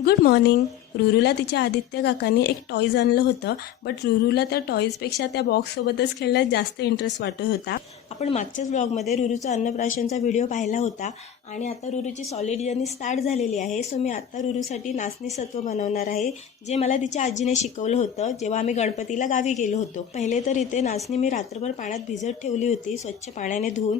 Good morning. रुरूला तिच्या आदित्य काकांनी एक टॉईज आणलं होतं बट रुरूला त्या टॉईजपेक्षा त्या बॉक्ससोबतच खेळण्यात जास्त इंटरेस्ट वाटत होता. आपण मागच्याच ब्लॉगमध्ये रुरूचा अन्नप्राशनचा व्हिडिओ पाहिला होता आणि आता रुरूची सॉलिड जर्नी स्टार्ट झालेली आहे सो मी आता रुरूसाठी नाचणी सत्व बनवणार आहे जे मला तिच्या आजीने शिकवलं होतं जेव्हा आम्ही गणपतीला गावी गेलो होतो. पहिले तर इथे नाचणी मी रात्रभर पाण्यात भिजत ठेवली होती स्वच्छ पाण्याने धुवून.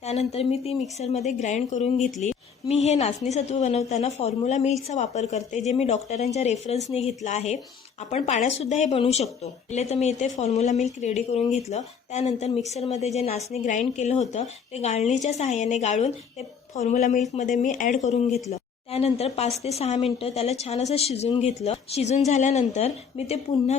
त्यानंतर मी ती मिक्सरमध्ये ग्राइंड करून घेतली. मी हे नाचणी सत्व बनवताना फॉर्म्युला मिल्कचा वापर करते जे मी डॉक्टरांच्या रेफरन्सने घेतला आहे. आपण पाण्यातसुद्धा हे बनवू शकतो. पहिले तर मी इथे फॉर्म्युला मिल्क रेडी करून घेतलं. त्यानंतर मिक्सरमध्ये जे नाचणी ग्राइंड केलं होतं ते गाळणीच्या सहाय्याने गाळून ते फॉर्म्युला मिल्कमध्ये मी ॲड करून घेतलं. त्यानंतर पाच ते सहा मिनटं त्याला छान असं शिजून घेतलं. शिजून झाल्यानंतर मी ते पुन्हा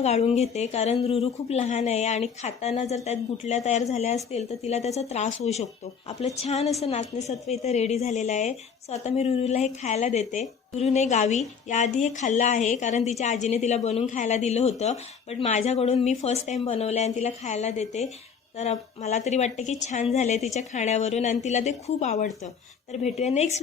गाळून घेते कारण रुरू खूप लहान आहे आणि खाताना जर त्यात गुटल्या तयार झाल्या असतील तर तिला त्याचा त्रास होऊ शकतो. आपलं छान असं नाचणीसत्व इथं रेडी झालेलं आहे. सो आता मी रुरूला हे खायला देते. रुरूने गावी याआधी हे खाल्लं आहे कारण तिच्या आजीने तिला बनवून खायला दिलं होतं. बट माझ्याकडून मी फर्स्ट टाईम बनवलं आहे आणि तिला खायला देते. तर मला तरी वाटतं की छान झालं तिच्या खाण्यावरून आणि तिला ते खूप आवडतं. तर भेटूया नेक्स्ट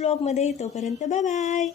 व्लॉगमध्ये तोपर्यंत बाय बाय